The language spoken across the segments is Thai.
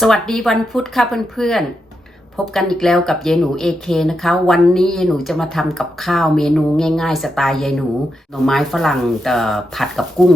สวัสดีวันพุธค่ะเพื่อนๆ พบกันอีกแล้วกับยายหนู AK นะคะ วันนี้ยายหนูจะมาทำกับข้าวเมนูง่ายๆ สไตล์ยายหนู หน่อไม้ฝรั่งแต่ผัดกับกุ้ง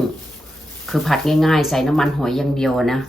คือผัดง่ายๆ ใส่น้ำมันหอยอย่างเดียวนะ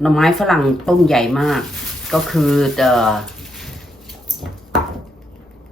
หน่อไม้ฝรั่งต้มใหญ่มาก ก็คืออ่อ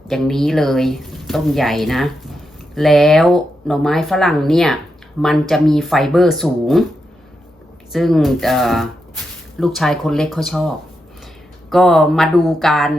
อย่างนี้เลยต้มใหญ่นะ แล้วหน่อไม้ฝรั่งเนี่ย มันจะมีไฟเบอร์สูง ซึ่งเอ่อ ลูกชายคนเล็กเขาชอบ ก็มาดูการ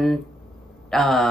เอ่อ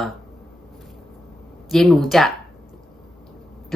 เยหนูจะ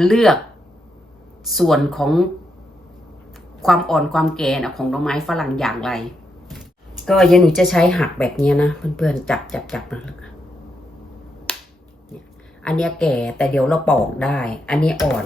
เลือกส่วนของความอ่อนความแก่นะของหน่อไม้ฝรั่งอย่างไร ก็เยหนูจะใช้หักแบบนี้นะเพื่อนๆจับจับจับนะอันนี้แก่แต่เดี๋ยวเราปอกได้ อันนี้อ่อน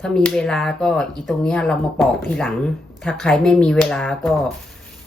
ถ้ามีเวลาก็อีตรงเนี้ยเรามาปอกทีหลัง ถ้าใครไม่มีเวลาก็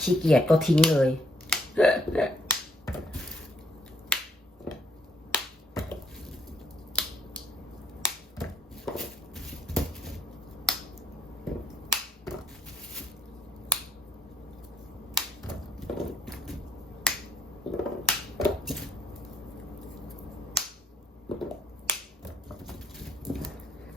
ขี้เกียจก็ทิ้งเลย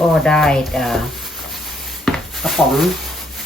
ก็ได้กระป๋อง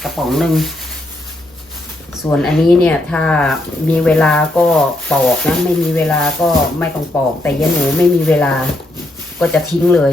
กระป๋องหนึ่ง ส่วนอันนี้เนี่ยถ้ามีเวลาก็ปอกนะ ไม่มีเวลาก็ไม่ต้องปอก แต่ยายหนูไม่มีเวลาก็จะทิ้งเลย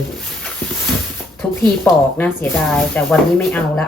ทุกทีปอกนะเสียดาย แต่วันนี้ไม่เอาละ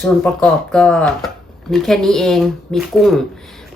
ส่วนประกอบก็มีแค่นี้เอง มีกุ้ง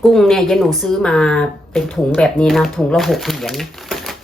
กุ้งเนี่ยยายหนูซื้อมาเป็นถุงแบบนี้นะ ถุงละหกเหรียญ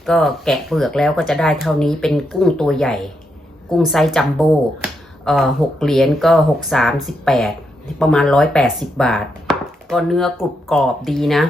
ก็แกะเปลือกแล้วก็จะได้เท่านี้เป็นกุ้งตัวใหญ่ กุ้งไซส์จัมโบ้เอ่อหกเหรียญก็หกสามสิบแปดประมาณร้อยแปดสิบบาท ก็เนื้อกรุบกรอบดีนะ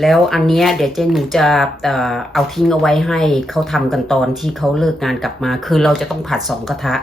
แล้วอันเนี้ยเดี๋ยวเจนหนูจะเอ่อเอาทิ้งเอาไว้ให้เขาทำกันตอนที่เขาเลิกงานกลับมา คือเราจะต้องผัดสองกระทะ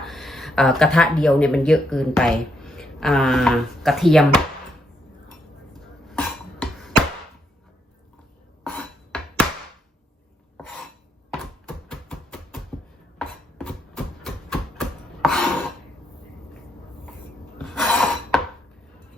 เอ่อกระทะเดียวเนี่ยมันเยอะเกินไปอ่ากระเทียม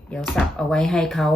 เดี๋ยวสับเอา ไว้ให้เขา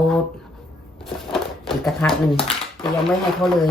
อีกกระทะหนึ่งเตรียมไว้ให้เขาเลย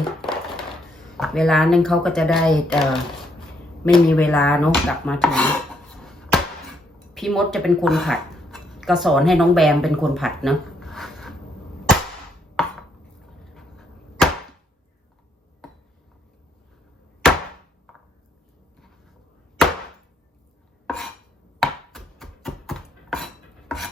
เวลานึงเขาก็จะได้เอ่อไม่มีเวลาเนาะกลับมาถึงพี่มดจะเป็นคนผัด ก็สอนให้น้องแบมเป็นคนผัดเนาะ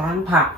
ล้างผัก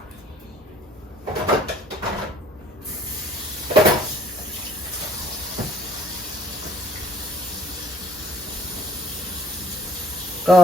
ก็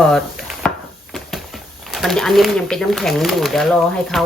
อันอันนี้มันยังเป็นน้ำแข็งอยู่เดี๋ยวรอให้เขา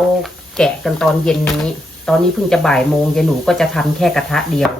แกะกันตอนเย็นนี้ ตอนนี้เพิ่งจะบ่ายโมงยายหนูก็จะทำแค่กระทะเดียว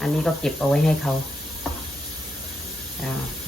อันนี้ก็เก็บเอาไว้ให้เขา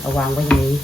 เอาวางไว้อย่างนี้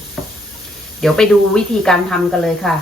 เดี๋ยวไปดูวิธีการทำกันเลยค่ะ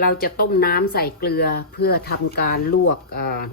เราจะต้มน้ำใส่เกลือเพื่อทำการลวก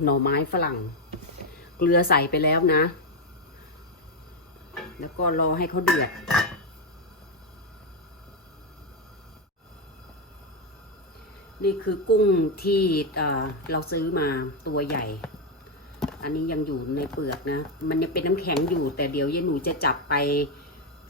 หน่อไม้ฝรั่ง เกลือใส่ไปแล้วนะ แล้วก็รอให้เขาเดือด นี่คือกุ้งที่เราซื้อมาตัวใหญ่ อันนี้ยังอยู่ในเปลือกนะ มันยังเป็นน้ำแข็งอยู่ แต่เดี๋ยวยายหนูจะจับไป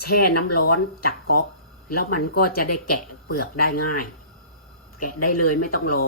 แช่น้ำร้อนจากก๊อก แล้วมันก็จะได้แกะเปลือกได้ง่าย แกะได้เลยไม่ต้องรอ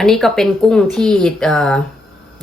อันนี้ก็เป็นกุ้งที่เอ่อ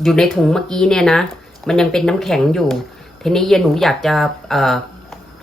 อยู่ในถุงเมื่อกี้เนี่ยนะ มันยังเป็นน้ำแข็งอยู่ ทีนี้ยายหนูอยากจะเอ่อ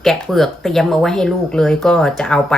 แกะเปลือกเตรียมเอาไว้ให้ลูกเลย ก็จะเอาไป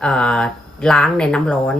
เอ่อล้างในน้ำร้อน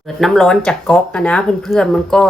เปิดน้ำร้อนจากก๊อกนะนะเพื่อนๆมันก็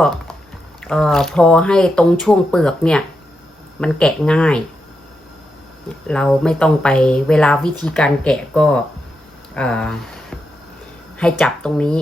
เอ่อพอให้ตรงช่วงเปลือกเนี่ย มันแกะง่าย เราไม่ต้องไปเวลาวิธีการแกะก็ให้จับตรงนี้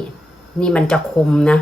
นี่มันจะคมนะ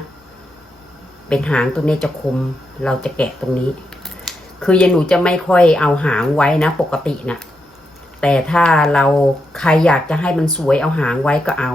เป็นหางตัวนี้จะคม เราจะแกะตรงนี้ คือยายหนูจะไม่ค่อยเอาหางไว้นะ ปกตินะแต่ถ้าเราใครอยากจะให้มันสวยเอาหางไว้ก็เอา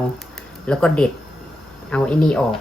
แล้วก็เด็ด เอาไอ้นี่ออก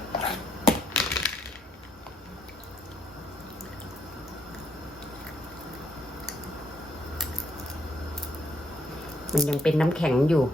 มันยังเป็นน้ำแข็งอยู่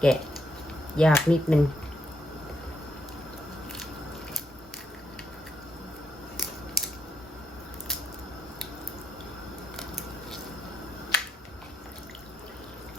แกะยากนิดนึง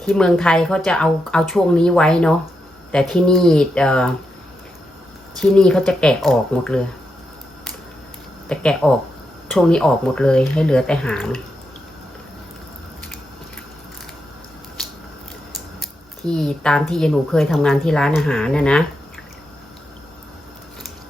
ที่เมืองไทยเขาจะเอาเอาช่วงนี้ไว้เนาะแต่ที่นี่เอ่อที่นี่เขาจะแกะออกหมดเลยจะแกะออกช่วงนี้ออกหมดเลย ให้เหลือแต่หาง ที่ตามที่ยายหนูเคยทำงานที่ร้านอาหารน่ะนะ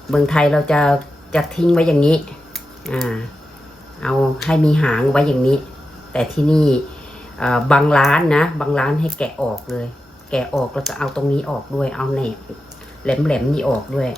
เมืองไทยเราจะจะทิ้งไว้อย่างนี้ อ่า เอาให้มีหางไว้อย่างนี้ แต่ที่นี่ บางร้านนะ บางร้านให้แกะออกเลย แกะออกแล้วก็เอาตรงนี้ออกด้วย เอาแหนบแหลมๆนี่ออกด้วย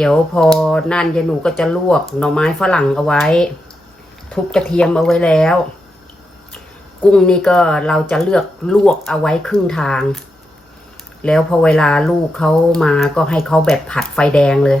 เดี๋ยวพอนั่นยายหนูก็จะลวกหน่อไม้ฝรั่งเอาไว้ ทุบกระเทียมเอาไว้แล้ว กุ้งนี่ก็เราจะเลือกลวกเอาไว้ครึ่งทาง แล้วพอเวลาลูกเขามาก็ให้เขาแบบผัดไฟแดงเลย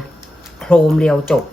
โครมเรียวจบ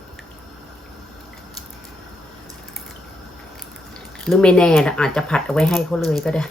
หรือไม่แน่อาจจะผัดเอาไว้ให้เขาเลยก็ได้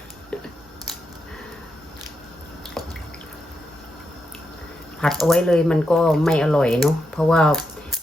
ผัดเอาไว้เลยมันก็ไม่อร่อยเนาะเพราะว่า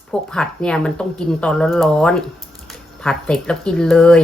พวกผัดเนี่ยมันต้องกินตอนร้อนๆผัดเสร็จแล้วกินเลย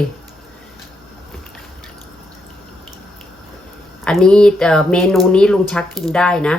อันนี้เอ่อเมนูนี้ลุงชักกินได้นะ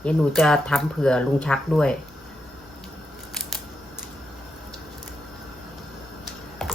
เดี๋ยวหนูจะทำเผื่อลุงชักด้วย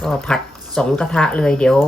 ก็ผัดสองกระทะเลยเดี๋ยว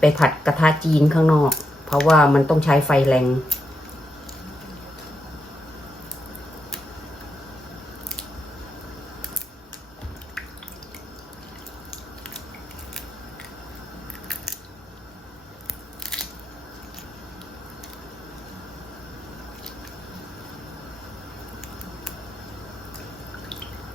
ไปผัดกระทะจีนข้างนอก เพราะว่ามันต้องใช้ไฟแรง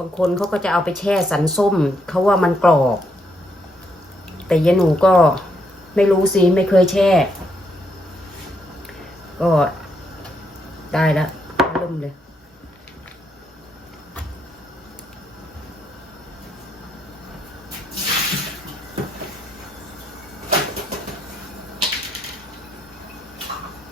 บางคนเขาก็จะเอาไปแช่สันส้มเขาว่ามันกรอบ แต่ยายหนูก็ไม่รู้สิไม่เคยแช่ ก็ได้แล้ว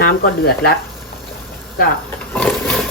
น้ำก็เดือดแล้ว ก็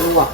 ลวก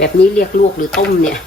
แบบนี้เรียกลวกหรือต้มเนี่ย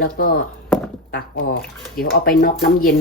แล้วก็ตักออก เดี๋ยวเอาไปนอกน้ำเย็น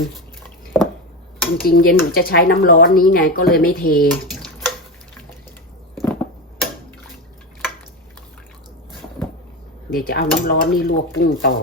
จริงๆ เย็นหนูจะใช้น้ำร้อนนี้ไงก็เลยไม่เท เดี๋ยวจะเอาน้ำร้อนนี่ลวกกุ้งต่อ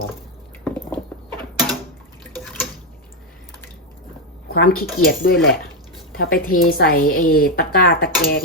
ความขี้เกียจด้วยแหละ ถ้าไปเทใส่ไอ้ตะกร้าตะแกง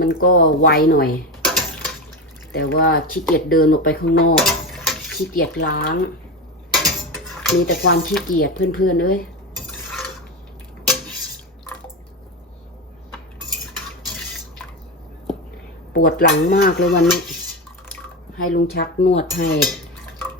มันก็ไวหน่อย แต่ว่าขี้เกียจเดินออกไปข้างนอก ขี้เกียจล้าง มีแต่ความขี้เกียจเพื่อนๆเอ้ยปวดหลังมากเลยวันนี้ ให้ลุงชักนวดให้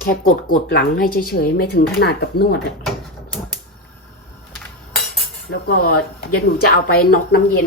แค่กดกดหลังให้เฉยๆ ไม่ถึงขนาดกับนวดอะแล้วก็เดี๋ยวหนูจะเอาไปน็อกน้ำเย็น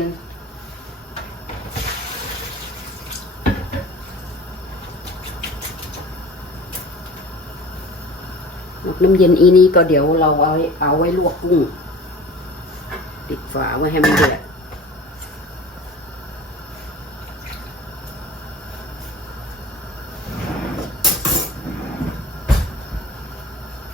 น้ำเย็นอีนี้ก็เดี๋ยวเราเอาไว้เอาไว้ลวกกุ้ง ปิดฝาไว้ให้มันเดือด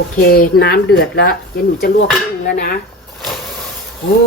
อเค น้ำเดือดแล้วเดี๋ยวหนูจะลวกกุ้งแล้วนะโอ้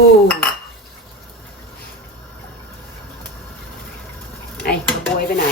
ไอ้ขโมยไปไหน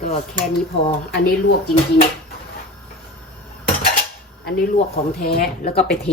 ก็แค่นี้พอ อันนี้ลวกจริง ๆ นนี้ลวกของแท้แล้วก็ไปเท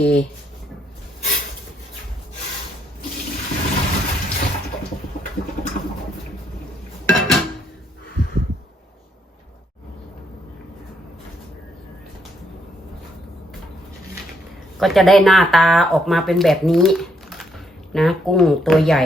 ก็จะได้หน้าตาออกมาเป็นแบบนี้ นะ กุ้งตัวใหญ่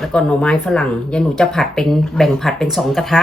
แล้วก็หน่อไม้ฝรั่งเดี๋ยหนูจะผัดเป็นแบ่งผัดเป็นสองกระทะ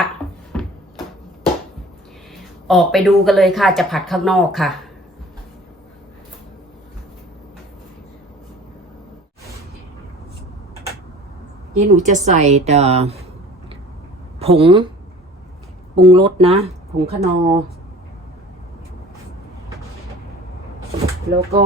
ออกไปดูกันเลยค่ะ จะผัดข้างนอกค่ะ เดี๋ยวหนูจะใส่แต่ผงปรุงรสนะ ผงขนอ แล้วก็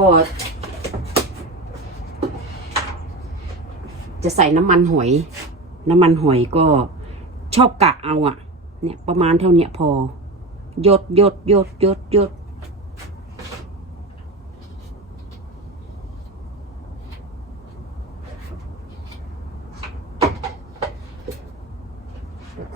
จะใส่น้ำมันหอย น้ำมันหอยก็ชอบกะเอาอะเนี่ยประมาณเท่านี้พอยดยดยดยดยด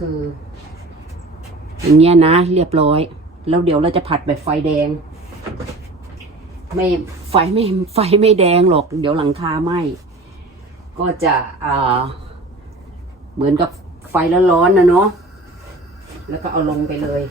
คือ อย่างเงี้ยนะ เรียบร้อย แล้วเดี๋ยวเราจะผัดแบบไฟแดง ไม่ไฟไม่ไฟไม่แดงหรอก เดี๋ยวหลังคาไหมก็จะอ่าเหมือนกับไฟแล้วร้อนนะเนาะแล้วก็เอาลงไปเลย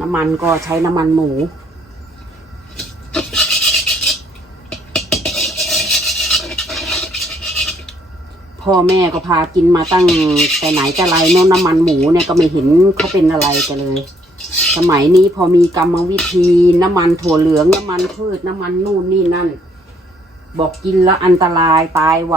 น้ำมันก็ใช้น้ำมันหมู พ่อแม่ก็พากินมาตั้งแต่ไหนแต่ไรเนอะน้ำมันหมูเนี่ยก็ไม่เห็นเขาเป็นอะไรกันเลย สมัยนี้พอมีกรรมวิธีน้ำมันถั่วเหลืองน้ำมันพืชน้ำมันนู่นนี่นั่น บอกกินแล้วอันตรายตายไว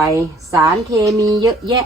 สารเคมีเยอะแยะ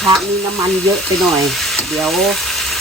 ก ระนี้น้ำมันเยอะไปหน่อย เดี๋ยว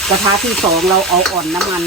กระทะที่สองเราเอาอ่อนน้ำมัน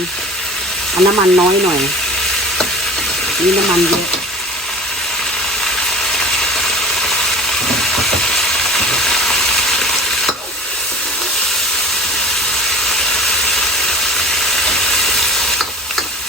อันน้ำมันน้อยหน่อย นี่น้ำมันเยอะ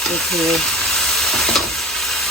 โอเค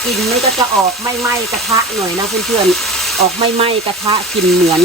กลิ่นมันก็จะออกไม่ไหม้กระทะหน่อยนะเพื่อนๆออกไม่ไหม้กระทะกลิ่นเหมือน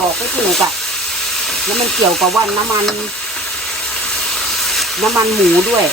ออกไม่ถูกอะแล้วมันเกี่ยวกับว่าน้ำมัน น้ำมันหมูด้วย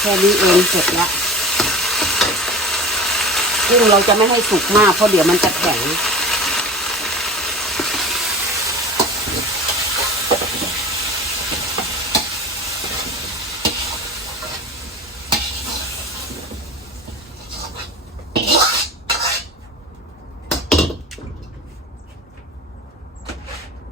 แค่นี้เองเสร็จแล้วกุ้งเราจะไม่ให้สุกมากเพราะเดี๋ยวมันจะแข็ง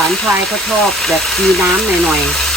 หลานชายก็ชอบแบบมีน้ำหน่อยๆ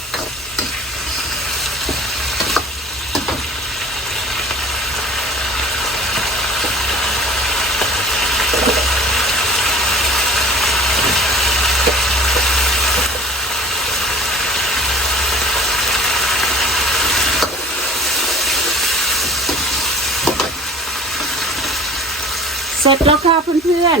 เสร็จแล้วค่ะเพื่อน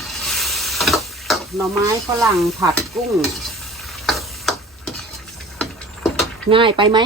ๆ หน่อไม้ฝรั่งผัดกุ้ง ง่ายไปไหม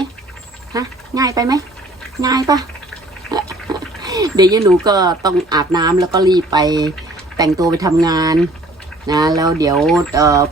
ฮะ ง่ายไปไหม ง่ายปะเดี๋ยวยายหนูก็ต้องอาบน้ำแล้วก็รีบไปแต่งตัวไปทำงานนะแล้วเดี๋ยว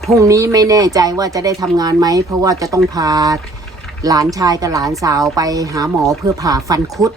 พรุ่งนี้ไม่แน่ใจว่าจะได้ทำงานไหม เพราะว่าจะต้องพาหลานชายกับหลานสาวไปหาหมอเพื่อผ่าฟันคุด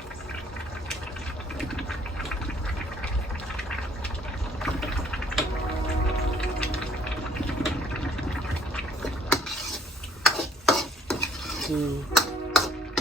อืม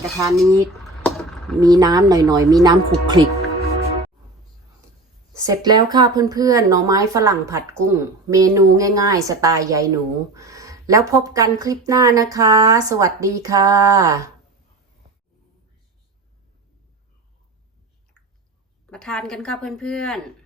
กระทานี้มีน้ำหน่อยๆ มีน้ำขลุกคลิก เสร็จแล้วค่ะเพื่อนๆ หน่อไม้ฝรั่งผัดกุ้ง เมนูง่ายๆ สไตล์ยายหนู แล้วพบกันคลิปหน้านะคะ สวัสดีค่ะมาทานกันค่ะเพื่อนๆ